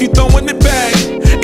you throwing it back.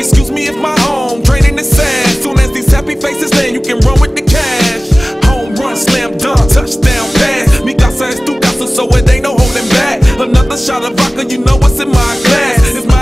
Excuse me if my home draining the sand. Soon as these happy faces land, you can run with the cash. Home run, slam dunk, touchdown pass. Mi casa es tu casa, so it ain't no holding back. Another shot of vodka, you know what's in my glass.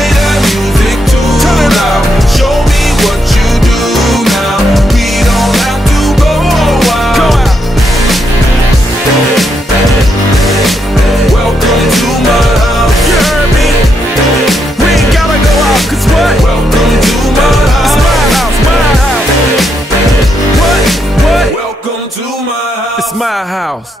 My house.